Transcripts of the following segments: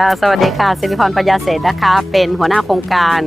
ค่ะสวัสดีค่ะสิริพรปัญญาเศรษฐ์นะคะ เป็นหัวหน้าโครงการ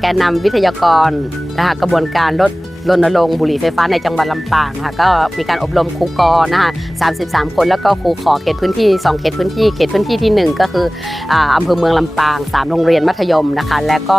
แกนนำวิทยากรนะคะกระบวนการลดรณรงค์บุหรี่ไฟฟ้าในจังหวัดลำปางค่ะก็มีการอบรมครูกรนะคะ33 คนแล้วก็ครูขอเขตพื้นที่ 2 เขตพื้นที่ เขตพื้นที่ทีหนึ่1 ก็คืออาอำเภอเมืองลำปาง 3 โรงเรียนมัธยมนะคะ และก็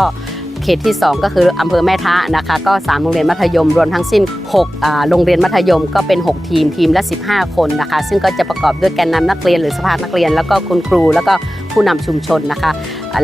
เขตที่ 2 ก็คืออำเภอแม่ทะนะคะ ก็ 3 โรงเรียนมัธยม รวมทั้งสิ้น6โรงเรียนมัธยมก็เป็น 6 ทีมทีมละ 15 คนนะคะ ซึ่งก็จะประกอบด้วยแกนนำนักเรียนหรือสภานักเรียน แล้วก็คุณครูแล้วก็ผู้นำชุมชนนะคะ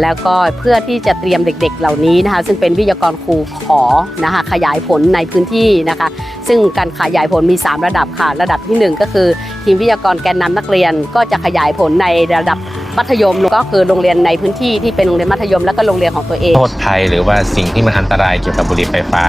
แล้วก็เพื่อที่จะเตรียมเด็กๆ เหล่านี้นะคะ ซึ่งเป็นวิทยากรครูขอนะคะขยายผลในพื้นที่นะคะ ซึ่งการขยายผลมี 3 ระดับค่ะ ระดับทีหนึ่1 ก็คือ ทีมวิทยากรแกนนำนักเรียนก็จะขยายผลในระดับ มัธยมก็คือโรงเรียนในพื้นที่ที่เป็นโรงเรียนมัธยมแล้วก็โรงเรียนของตัวเองโทษภัยหรือว่าสิ่งที่มันอันตรายเกี่ยวกับบุหรี่ไฟฟ้า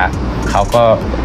เขาก็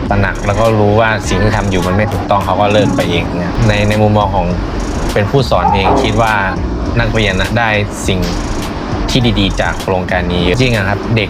ตระหนักแล้วก็รู้ว่าสิ่งที่ทำอยู่มันไม่ถูกต้องเขาก็เลิกไปเองเนี่ยในในมุมมองของเป็นผู้สอนเองคิดว่านักเรียนนะได้สิ่งที่ดีๆ จากโครงการนี้จริงๆครับเด็ก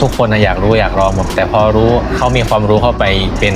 ทุกคนอยากรู้อยากรองหมดแต่พอรู้เขามีความรู้เข้าไปเป็น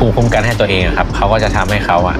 ภูมิคุ้มกันให้ตัวเองอะครับเขาก็จะทำให้เขาอะ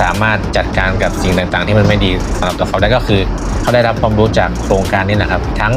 สามารถจัดการกับสิ่งต่างๆ ที่มันไม่ดีสำหรับตัวเขาได้ก็คือ เขาได้รับความรู้จากโครงการนี้แหละครับ ทั้ง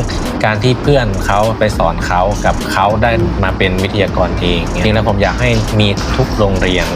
การที่เพื่อนเขาไปสอนเขากับเขาได้มาเป็นวิทยากรเองจริงๆแล้วผมอยากให้มีทุกโรงเรียน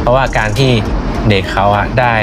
เพราะว่าการที่เด็กเขาอะได้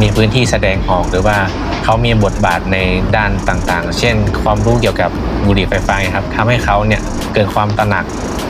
มีพื้นที่แสดงออกหรือว่าเขามีบทบาทในด้านต่างๆ เช่น ความรู้เกี่ยวกับบุหรี่ไฟฟ้าไงครับทำให้เขาเนี่ยเกิดความตระหนัก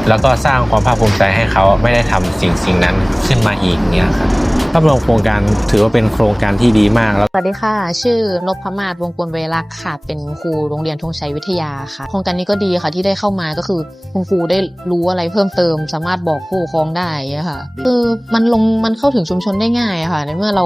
แล้วก็สร้างความภาคภูมิใจให้เขาไม่ได้ทำสิ่งสิ่งนั้นขึ้นมาอีกเนี่ยครับภาพรวมโครงการถือว่าเป็นโครงการที่ดีมากแล้วสวัสดีค่ะ ชื่อนพมาศวงกุลเวลักษ์ค่ะ เป็นครูโรงเรียนธงชัยวิทยาค่ะ โครงการนี้ก็ดีค่ะที่ได้เข้ามาก็คือคุณครูได้รู้อะไรเพิ่มเติม สามารถบอกผู้ปกครองได้ค่ะคือมันลงมันเข้าถึงชุมชนได้ง่ายค่ะในเมื่อเรา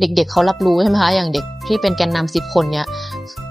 เด็กๆเขารับรู้ใช่ไหมคะอย่างเด็กที่เป็นแกนนำสิบคนเนี้ย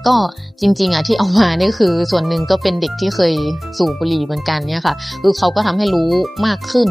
ก็จริงๆอะที่เอามานี่คือส่วนหนึ่งก็เป็นเด็กที่เคยสูบบุหรี่เหมือนกันเนี่ยค่ะคือเขาก็ทำให้รู้มากขึ้น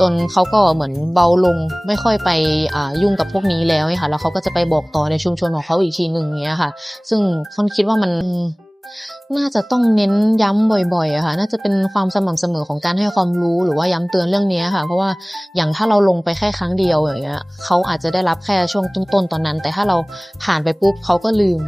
จนเขาก็เหมือนเบาลงไม่ค่อยไปยุ่งกับพวกนี้แล้วค่ะแล้วเขาก็จะไปบอกต่อในชุมชนของเขาอีกทีหนึ่งเนี้ยค่ะ ซึ่งคนคิดว่ามันน่าจะต้องเน้นย้ำบ่อยๆอะค่ะ น่าจะเป็นความสม่ำเสมอของการให้ความรู้หรือว่าย้ำเตือนเรื่องนี้ค่ะ เพราะว่าอย่างถ้าเราลงไปแค่ครั้งเดียวอย่างเงี้ยเขาอาจจะได้รับแค่ช่วงต้นๆตอนนั้น แต่ถ้าเราผ่านไปปุ๊บเขาก็ลืม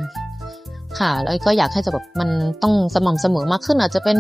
ค่ะ แล้วก็อยากให้จะแบบมันต้องสม่ำเสมอมากขึ้น อาจจะเป็น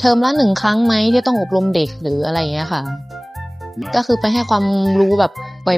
เทอมละหนึ่งครั้งไหมที่ต้องอบรมเด็กหรืออะไรอย่างเงี้ยค่ะ ก็คือไปให้ความรู้แบบ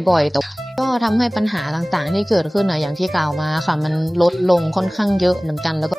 บ่อยๆแต่ก็ทำให้ปัญหาต่างๆ ที่เกิดขึ้นนะอย่างที่กล่าวมาค่ะ มันลดลงค่อนข้างเยอะเหมือนกันแล้วก็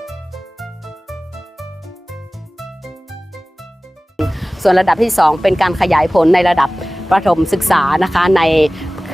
ส่วนระดับที่ 2 เป็นการขยายผลในระดับประถมศึกษานะคะใน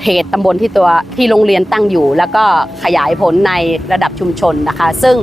เขตตำบลที่ตัวที่โรงเรียนตั้งอยู่ แล้วก็ขยายผลในระดับชุมชนนะคะ ซึ่ง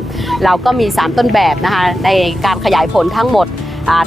เราก็มี 3 ต้นแบบนะคะในการขยายผลทั้งหมด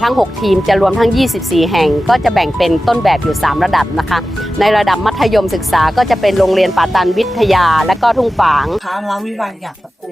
ทั้ง 6 ทีมจะรวมทั้ง 24 แห่ง ก็จะแบ่งเป็นต้นแบบอยู่ 3 ระดับนะคะ ในระดับมัธยมศึกษาก็จะเป็นโรงเรียนป่าตันวิทยา และก็ทุ่งฝางพระลาวิวันอยากตะกู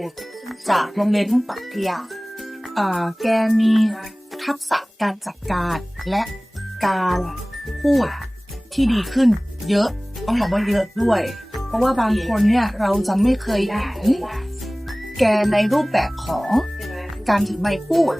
จากโรงเรียนทุ่งปักเทียาแกมีทักษะการจัดการและการพูดที่ดีขึ้นเยอะ ต้องบอกว่าเยอะด้วย เพราะว่าบางคนเนี่ยเราจะไม่เคยเห็นแกในรูปแบบของการถือไม้พูด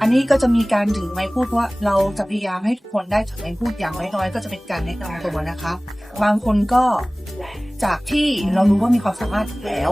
อันนี้ก็จะมีการถือไม้พูดเพราะว่าเราจะพยายามให้ทุกคนได้ถือไม้พูดอย่างน้อยๆก็จะเป็นการแนะนำตัวนะคะ บางคนก็จากที่เรารู้ว่ามีความสามารถแล้ว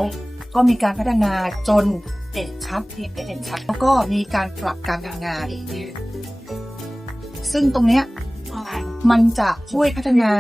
ก็มีการพัฒนาจนเด่นชัดเห็นได้เด่นชัดแล้วก็มีการปรับการทำงาน ซึ่งตรงเนี้ย มันจะช่วยพัฒนา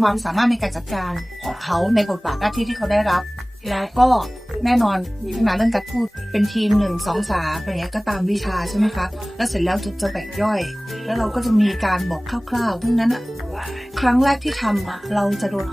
ความสามารถในการจัดการของเขาในบทบาทหน้าที่ที่เขาได้รับ แล้วก็แน่นอนมีพัฒนาเรื่องการพูดเป็นทีมหนึ่งสองสามอะไรเงี้ยก็ตามวิชาใช่ไหมคะ แล้วเสร็จแล้วจุดจะแบ่งย่อย แล้วเราก็จะมีการบอกคร่าวๆเพราะฉะนั้นอะครั้งแรกที่ทำอะเราจะโดน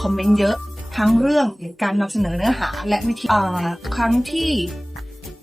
คอมเมนต์เยอะทั้งเรื่องการนำเสนอเนื้อหาและวิธีอ่าครั้งที่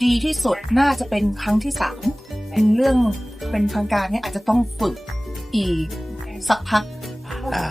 ดีที่สุดน่าจะเป็นครั้งที่สามเป็นเรื่องเป็นทางการเนี่ยอาจจะต้องฝึกอีก สักพัก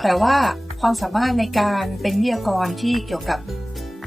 แต่ว่าความสามารถในการเป็นวิทยากรที่เกี่ยวกับ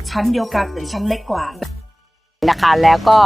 ชั้นเดียวกันหรือชั้นเล็กกว่านะคะแล้วก็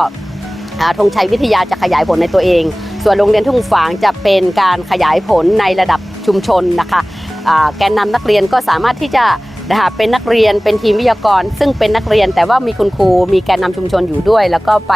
อ่าธงชัยวิทยาจะขยายผลในตัวเอง ส่วนโรงเรียนทุ่งฝางจะเป็นการขยายผลในระดับชุมชนนะคะอ่าแกนนำนักเรียนก็สามารถที่จะ นะคะเป็นนักเรียนเป็นทีมวิทยากร ซึ่งเป็นนักเรียนแต่ว่ามีคุณครูมีแกนนำชุมชนอยู่ด้วย แล้วก็ไป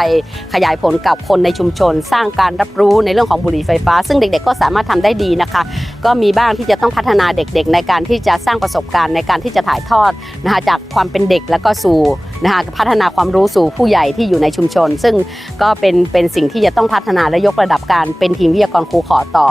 ขยายผลกับคนในชุมชน สร้างการรับรู้ในเรื่องของบุหรี่ไฟฟ้า ซึ่งเด็กๆก็สามารถทำได้ดีนะคะ ก็มีบ้างที่จะต้องพัฒนาเด็กๆ ในการที่จะสร้างประสบการณ์ในการที่จะถ่ายทอดนะคะจากความเป็นเด็กแล้วก็สู่นะคะพัฒนาความรู้สู่ผู้ใหญ่ที่อยู่ในชุมชน ซึ่งก็เป็นเป็นสิ่งที่จะต้องพัฒนาและยกระดับการเป็นทีมวิทยากรครูขอต่อ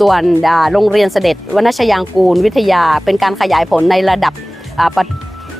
ส่วนโรงเรียนเสด็จวณชยางกูลวิทยา เป็นการขยายผลในระดับ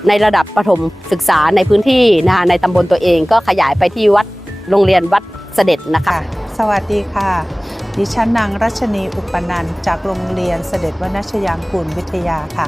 ในระดับประถมศึกษาในพื้นที่นะคะในตำบลตัวเองก็ขยายไปที่วัดโรงเรียนวัดเสด็จนะคะ สวัสดีค่ะ ดิฉันนางรัชนีอุปนันท์จากโรงเรียนเสด็จวณชยางกูลวิทยาค่ะ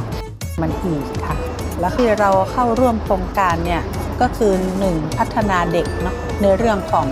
มันอีกค่ะ แล้วที่เราเข้าร่วมโครงการเนี่ยก็คือ 1. พัฒนาเด็กเนาะในเรื่องของ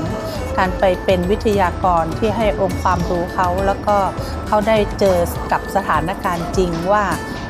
การไปเป็นวิทยากรที่ให้องค์ความรู้เขา แล้วก็เขาได้เจอกับสถานการณ์จริงว่า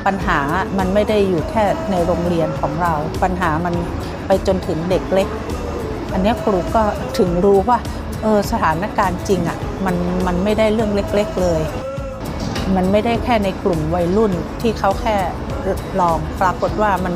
ปัญหามันไม่ได้อยู่แค่ในโรงเรียนของเรา ปัญหามันไปจนถึงเด็กเล็ก อันนี้ครูก็ถึงรู้ว่าเออสถานการณ์จริงอะ่ะมันมันไม่ได้เรื่องเล็กๆเลย มันไม่ได้แค่ในกลุ่มวัยรุ่นที่เขาแค่ลองปรากฏว่ามัน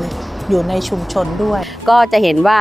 อยู่ในชุมชนด้วย ก็จะเห็นว่า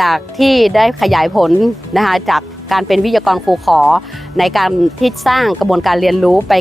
จากที่ได้ขยายผลนะคะจากการเป็นวิทยากรครูขอ ในการที่สร้างกระบวนการเรียนรู้ไป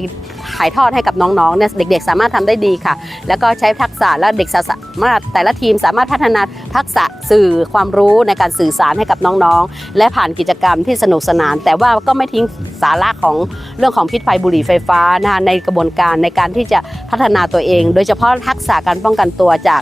ถ่ายทอดให้กับน้องๆเนี่ยเด็กๆ สามารถทำได้ดีค่ะ แล้วก็ใช้ทักษะและเด็กสามารถแต่ละทีมสามารถพัฒนาทักษะสื่อความรู้ในการสื่อสารให้กับน้องๆ และผ่านกิจกรรมที่สนุกสนาน แต่ว่าก็ไม่ทิ้งสาระของเรื่องของพิษภัยบุหรี่ไฟฟ้านะคะในกระบวนการในการที่จะพัฒนาตัวเอง โดยเฉพาะทักษะการป้องกันตัวจาก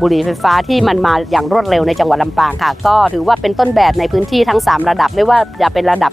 บุหรี่ไฟฟ้าที่มันมาอย่างรวดเร็วในจังหวัดลำปางค่ะ ก็ถือว่าเป็นต้นแบบในพื้นที่ทั้ง 3 ระดับ ไม่ว่าจะเป็นระดับ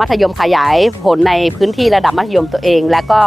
มัธยมขยายผลในพื้นที่ระดับมัธยมตัวเอง และก็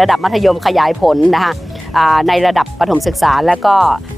ระดับมัธยมขยายผลนะคะในระดับประถมศึกษา และก็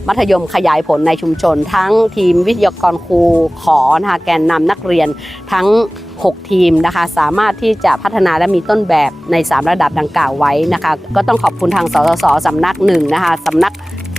มัธยมขยายผลในชุมชน ทั้งทีมวิทยากรครูขอนะคะแกนนำนักเรียนทั้ง 6 ทีมนะคะสามารถที่จะพัฒนาและมีต้นแบบใน 3 ระดับดังกล่าวไว้นะคะก็ต้องขอบคุณทางสสสสำนักหนึ่งนะคะสำนัก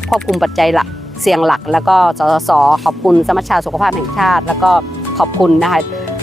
ควบคุมปัจจัยหลักเสี่ยงหลัก แล้วก็สสสขอบคุณสมัชชาสุขภาพแห่งชาติ แล้วก็ขอบคุณนะคะ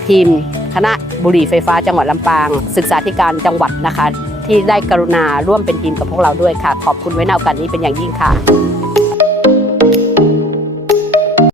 ทีมคณะบุรีไฟฟ้าจังหวัดลำปาง ศึกษาธิการจังหวัดนะคะ ที่ได้กรุณาร่วมเป็นทีมกับพวกเราด้วยค่ะ ขอบคุณไว้ในโอกาสนี้เป็นอย่างยิ่งค่ะ